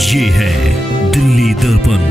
ये है दिल्ली दर्पण।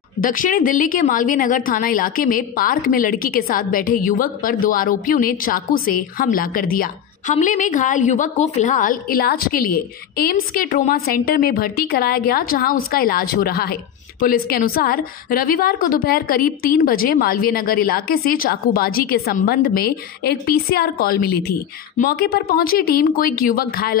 दक्षिणी दिल्ली के मालवीय नगर थाना इलाके में पार्क में लड़की के साथ बैठे युवक पर दो आरोपियों ने चाकू से हमला कर दिया। हमले में घायल युवक को फ़िलहाल इलाज के लिए एम्स के ट्रोमा सेंटर में भर्ती कराया गया, जहाँ उसका इलाज हो रहा है। पुलिस के अनुसार, रविवार को दोपहर करीब तीन बजे मालवीय नगर इलाके से चाकूबाजी के संबंध में एक पीसीआर कॉल मिली थी। मौके पर पहुँची टीम को एक युवक घायल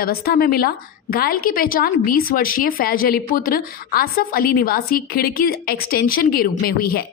अवस्था में मिला। घायल की पहचान 20 वर्षीय फैज अली पुत्र आसफ अली निवासी खिड़की एक्सटेंशन के रूप में हुई है।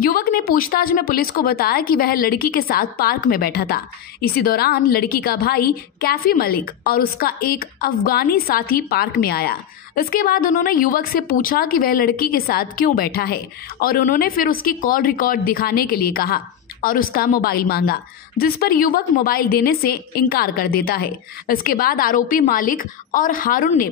युवक ने पूछताछ में पुलिस को बताया कि वह लड़की के साथ पार्क में बैठा था। इसी दौरान लड़की का भाई कैफी मलिक और उसका एक अफगानी साथी पार्क में आया। इसके बाद उन्होंने युवक से पूछा कि वह लड़की के साथ क्यों बैठा है और उन्होंने फिर उसकी कॉल रिकॉर्ड दिखाने के लिए कहा। और उसका मोबाइल मांगा, जिस पर युवक मोबाइल देने से इनकार कर देता है। इसके बाद आरोपी मालिक और हारून ने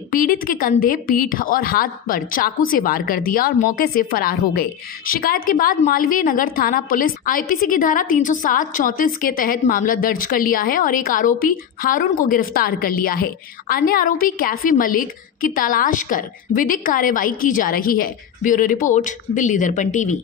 पीड़ित के कंधे, पीठ और हाथ पर चाकू से वार कर दिया और मौके से फरार हो गए। शिकायत के बाद मालवीय नगर थाना पुलिस आईपीसी की धारा 307 34 के तहत मामला दर्ज कर लिया है और एक आरोपी हारून को गिरफ़्तार कर लिया है। अन्य आरोपी कैफी मलिक की तलाश कर विधिक कार्रवाई की जा रही है। ब्यूरो रिपोर्ट, दिल्ली दर्पण टीवी।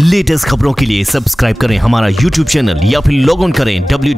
लेटेस्ट खबरों के लिए सब्सक्राइब करें हमारा यूट्यूब चैनल या फिर लॉग इन करें डब्ल्यू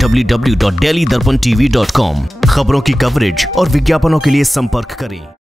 खबरों की कवरेज और विज्ञापनों के लिए संपर्क करें।